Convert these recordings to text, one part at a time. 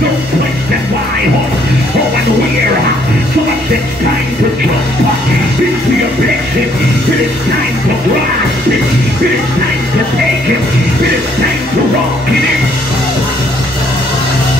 no that why home. Oh, and we're out. so much it's time to jump up into your blessing. It is time to grasp it. It is time to take it. It is time to walk in it.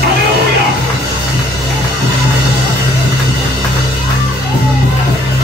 Hallelujah!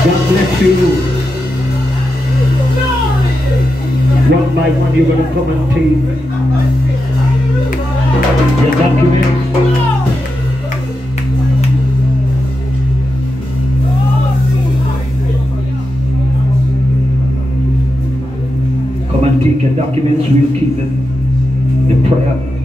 God bless you. One by one, you're going to come and take your documents. Take your documents. We'll keep them. The prayer